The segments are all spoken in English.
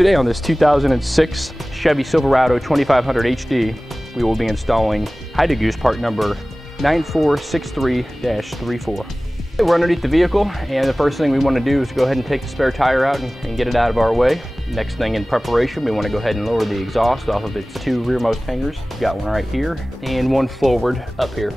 Today on this 2006 Chevy Silverado 2500 HD, we will be installing Hide-A-Goose part number 9463-34. We're underneath the vehicle and the first thing we want to do is go ahead and take the spare tire out and, and, get it out of our way. Next thing in preparation, we want to go ahead and lower the exhaust off of its two rearmost hangers. We've got one right here and one forward up here.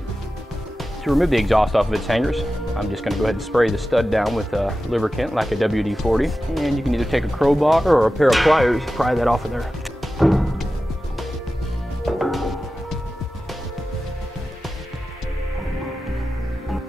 To remove the exhaust off of its hangers, I'm just going to go ahead and spray the stud down with a lubricant like a WD-40 and you can either take a crowbar or a pair of pliers pry that off of there.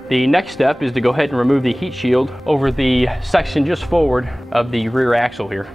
The next step is to go ahead and remove the heat shield over the section just forward of the rear axle here.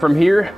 From here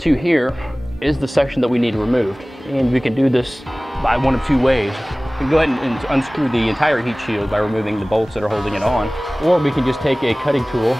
to here is the section that we need removed. And we can do this by one of two ways. We can go ahead and unscrew the entire heat shield by removing the bolts that are holding it on, or we can just take a cutting tool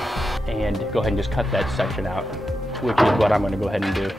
and go ahead and just cut that section out, which is what I'm gonna go ahead and do.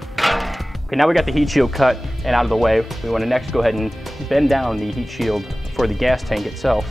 Okay, now we got the heat shield cut and out of the way. We wanna next go ahead and bend down the heat shield for the gas tank itself.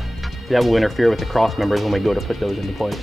That will interfere with the cross members when we go to put those into place.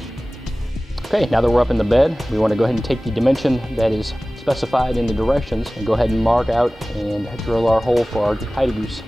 Okay, now that we're up in the bed, we wanna go ahead and take the dimension that is specified in the directions and go ahead and mark out and drill our hole for our Hide-A-Goose.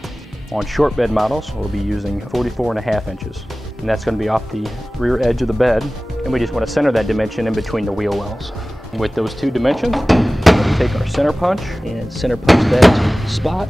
On short bed models, we'll be using 44 and a half inches. And that's gonna be off the rear edge of the bed. And we just wanna center that dimension in between the wheel wells. With those two dimensions, we take our center punch and center punch that spot.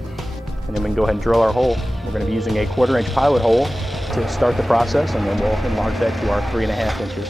And then we can go ahead and drill our hole. We're gonna be using a quarter inch pilot hole to start the process and then we'll enlarge that to our three and a half inches.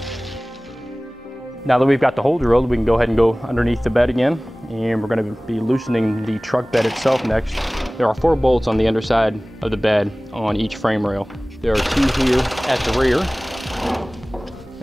Now that we've got the hole drilled, we can go ahead and go underneath the bed again. And we're gonna be loosening the truck bed itself next. There are four bolts on the underside of the bed on each frame rail. There are two here at the rear,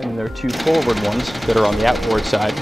and there are two forward ones that are on the outboard side.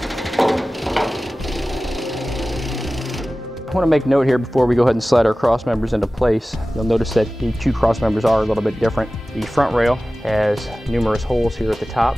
I want to make note here before we go ahead and slide our cross members into place. You'll notice that the two cross members are a little bit different. The front rail has numerous holes here at the top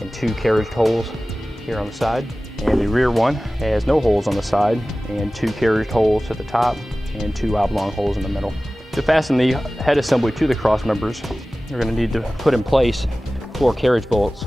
and two carriage holes here on the side. And the rear one has no holes on the side and two carriage holes at the top and two oblong holes in the middle. To fasten the head assembly to the cross members, you're going to need to put in place four carriage bolts.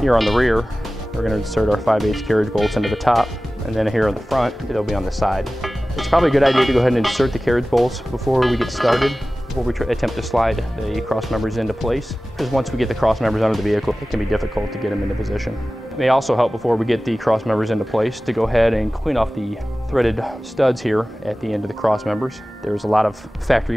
Here on the rear, we're going to insert our 5 8 carriage bolts into the top and then here on the front, it'll be on the side. It's probably a good idea to go ahead and insert the carriage bolts before we get started, before we attempt to slide the cross members into place. Because once we get the cross members under the vehicle, it can be difficult to get them into position. It may also help before we get the cross members into place to go ahead and clean off the threaded studs here at the end of the cross members. There's a lot of factory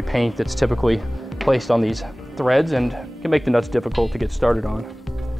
paint that's typically placed on these threads and can make the nuts difficult to get started on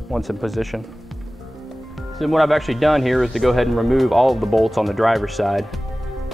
once in position. So what I've actually done here is to go ahead and remove all of the bolts on the driver's side.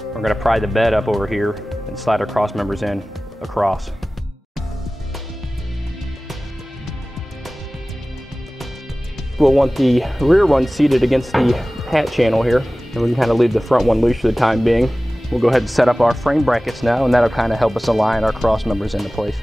We're gonna pry the bed up over here and slide our cross members in across. We'll want the rear one seated against the hat channel here, and we can kind of leave the front one loose for the time being. We'll go ahead and set up our frame brackets now, and that'll kind of help us align our cross members into place.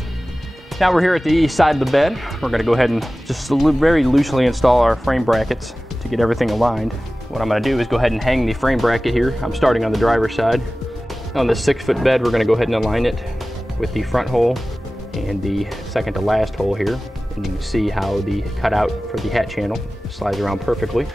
Now we're here at the east side of the bed. We're gonna go ahead and just very loosely install our frame brackets to get everything aligned. What I'm gonna do is go ahead and hang the frame bracket here. I'm starting on the driver's side. On the six foot bed, we're gonna go ahead and align it with the front hole and the second to last hole here. And you can see how the cutout for the hat channel slides around perfectly.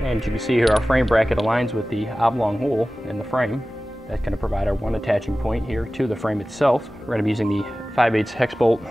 And you can see here our frame bracket aligns with the oblong hole in the frame. That's going to provide our one attaching point here to the frame itself. We're going to be using the 5 8 hex bolt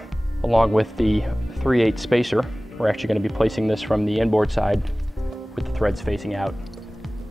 along with the 3 8 spacer we're actually going to be placing this from the inboard side with the threads facing out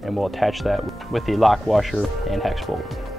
and we'll attach that with the lock washer and hex bolt.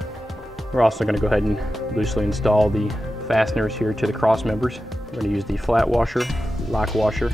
We're also going to go ahead and loosely install the fasteners here to the cross members. We're going to use the flat washer, lock washer,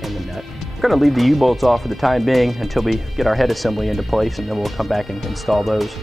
and the nut. We're going to leave the U-bolts off for the time being until we get our head assembly into place and then we'll come back and install those.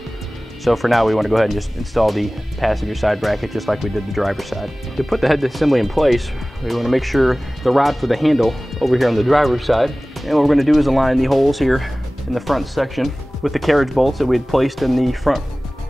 So for now, we want to go ahead and just install the passenger side bracket just like we did the driver's side. To put the head assembly in place, we want to make sure the rod for the handle over here on the driver's side. And what we're going to do is align the holes here in the front section with the carriage bolts that we had placed in the front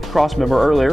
cross member earlier.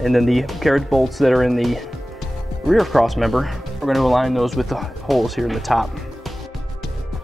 And then the carriage bolts that are in the rear cross member, we're going to align those with the holes here in the top.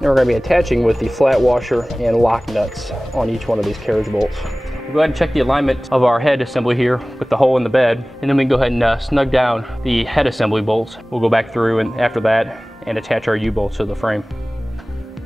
Now we're going to be attaching with the flat washer and lock nuts on each one of these carriage bolts. We'll go ahead and check the alignment of our head assembly here with the hole in the bed, and then we can go ahead and uh, snug down the head assembly bolts. We'll go back through and after that and attach our U-bolts to the frame.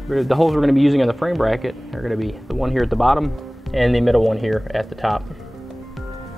The holes we're going to be using on the frame bracket are going to be the one here at the bottom and the middle one here at the top.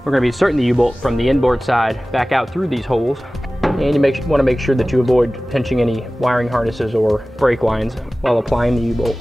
We're to be inserting the U-bolt from the inboard side back out through these holes. And you make, want to make sure that you avoid pinching any wiring harnesses or brake lines while applying the U-bolt.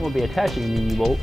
We'll be attaching the U-bolt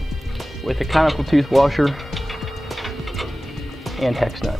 with a conical tooth washer and hex nut.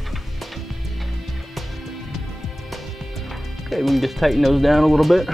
Okay, we can just tighten those down a little bit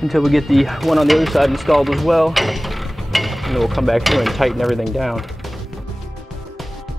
until we get the one on the other side installed as well. And then we'll come back through and tighten everything down.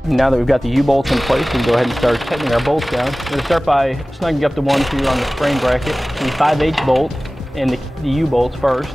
Now that we've got the U-bolts in place, we can go ahead and start tightening our bolts down. We're going to start by snugging up the ones here on the frame bracket, the 5 8 bolt and the, the U-bolts first.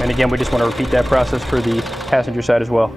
And again, we just want to repeat that process for the passenger side as well.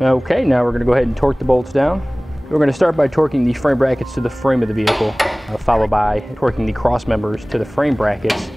Okay, now we're going to go ahead and torque the bolts down. We're going to start by torquing the frame brackets to the frame of the vehicle, uh, followed by torquing the cross members to the frame brackets.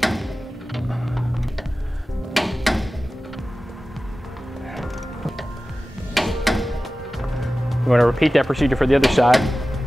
We're to repeat that procedure for the other side.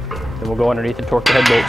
Then we'll go underneath and torque the head bolts.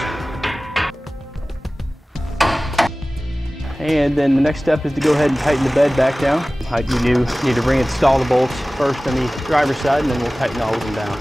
And then the next step is to go ahead and tighten the bed back down. You do need to reinstall the bolts first on the driver's side and then we'll tighten all of them down.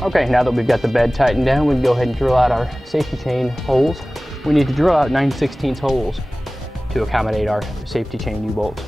Okay, now that we've got the bed tightened down, we can go ahead and drill out our safety chain holes. We need to drill out 9 16 holes to accommodate our safety chain U-bolts.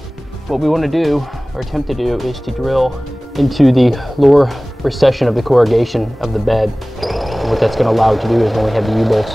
What we want to do, or attempt to do, is to drill into the lower recession of the corrugation of the bed. And what that's going to allow it to do is when we have the U-bolts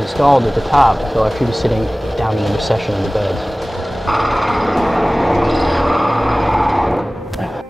installed at the top, they'll actually be sitting down in the recession of the bed.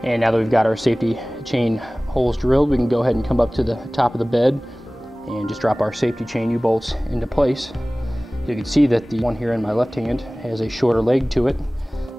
And now that we've got our safety chain holes drilled, we can go ahead and come up to the top of the bed and just drop our safety chain U-bolts into place. You can see that the one here in my left hand has a shorter leg to it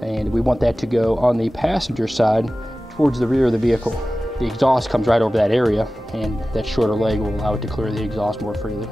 and we want that to go on the passenger side towards the rear of the vehicle. The exhaust comes right over that area and that shorter leg will allow it to clear the exhaust more freely.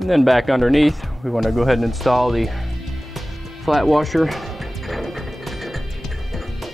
And then back underneath, we want to go ahead and install the flat washer,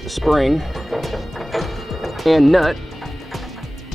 spring, and nut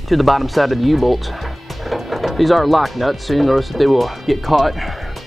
to the bottom side of the U-bolts. These are lock nuts, so you notice that they will get caught.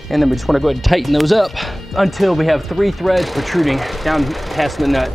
And then we just want to go ahead and tighten those up until we have three threads protruding down past the nut.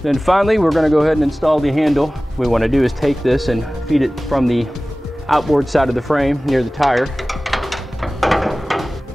Then finally, we're going to go ahead and install the handle. What we want to do is take this and feed it from the outboard side of the frame near the tire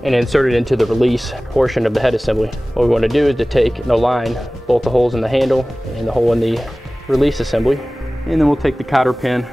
and insert it into the release portion of the head assembly. What we want to do is to take and align both the holes in the handle and the hole in the release assembly and then we'll take the cotter pin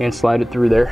and slide it through there,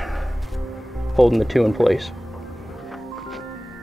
holding the two in place.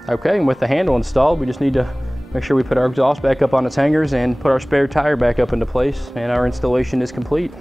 Okay, and with the handle installed, we just need to make sure we put our exhaust back up on its hangers and put our spare tire back up into place, and our installation is complete.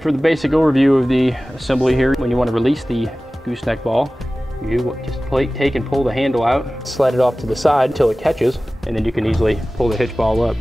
For the basic overview of the assembly here, when you want to release the gooseneck ball, you just take and pull the handle out, slide it off to the side until it catches, and then you can easily pull the hitch ball up.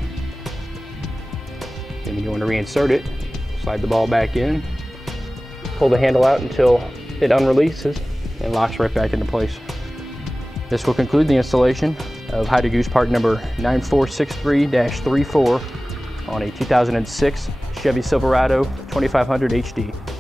Then you want to reinsert it, slide the ball back in, pull the handle out until it unreleases and locks right back into place. This will conclude the installation of Hide-A-Goose part number 9463-34 on a 2006 Chevy Silverado 2500 HD.